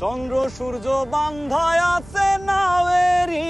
চন্দ্র, সূর্য বান্ধায় আছে নাওয়েরি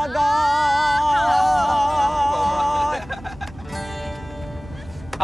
আগা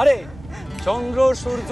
আরে, চন্দ্র, সূর্য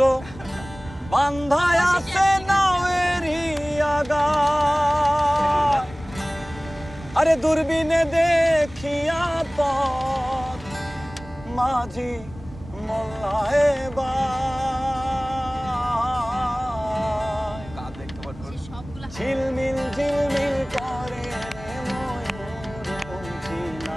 বান্ধায় আছে নাওয়েরি আগা আরে, দূরবীনে দেখিয়া পথ মাঝি মোল্লায় বা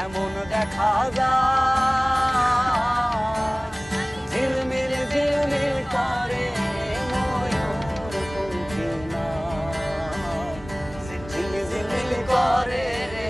কেমন দেখা যায় ঝিলমিল ঝিলমিল করে ময়ূর। ঝিলমিল করে রে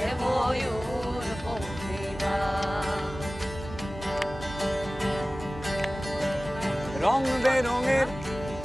বেরঙের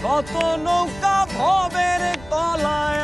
কত নৌকা ভবের তলায়।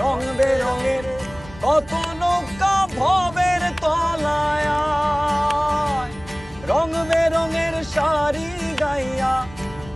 রং বেরঙের কত নৌকা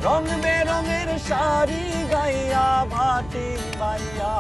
রং বেরঙের শাড়ি গাইয়া ভাটি বাইয়া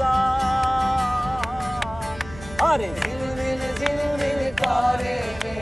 যা। আরে ঝিলমিল ঝিলমিল করে রে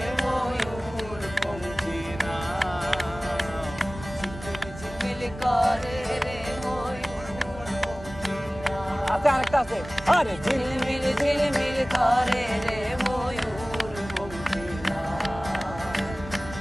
করে রে ময়ূর পঙ্খি না। আচ্ছা, আছে। আরে ঝিলমিল ঝিলমিল করে রে ময়ূর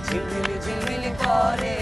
ঝিলমিল ঝিলমিল করে